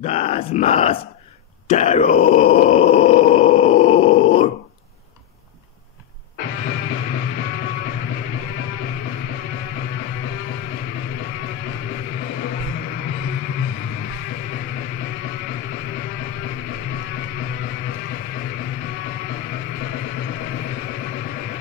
Gas Mask Terror!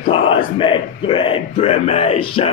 Cosmic Great Cremation!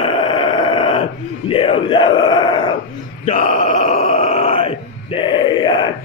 New the world!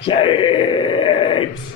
Shakes!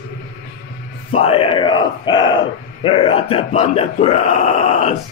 Fire of hell! Wrath upon the cross!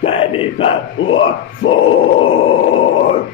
Chemical war for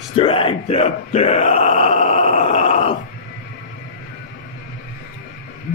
Strength of craft!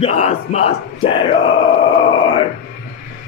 Gas mask terror!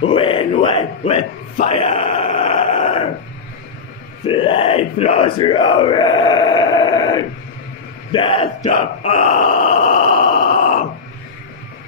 Wind wet with fire! Flamethrowers roaring! Death to all!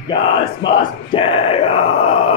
Mask terror!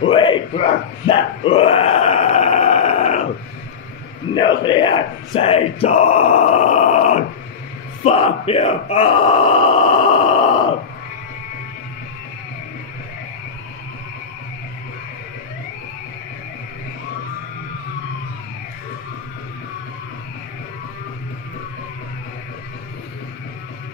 We crush the world! Nuclear Satan! Fuck you all!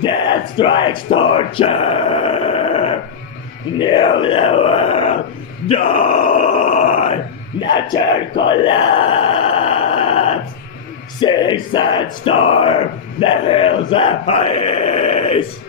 Death strikes torture! New the world! Die! Nature collapse! Six and storm! The hills of ice!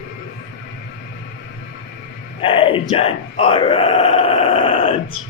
Agent Orange!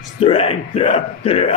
Strength through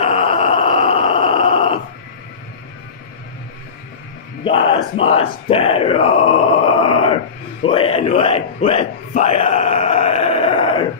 Gas mask terror! Wind wet with fire!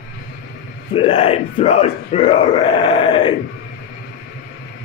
Flamethrowers roaring!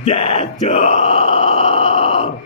Death to all!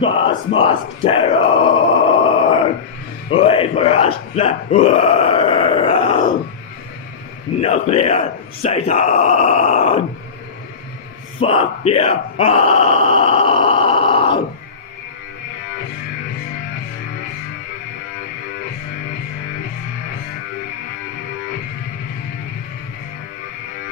Gas mask terror! We crush the world! Nuclear Satan! Fuck you all!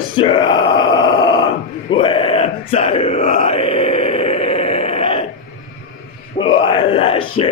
Strong will survive while the sheep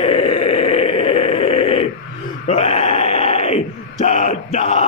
wait to die.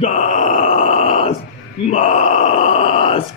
Gas mask.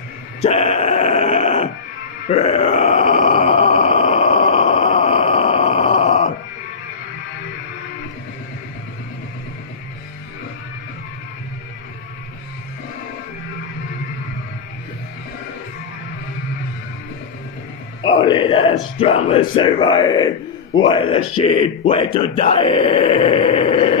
Only the strongest survive while the sheep wait to die.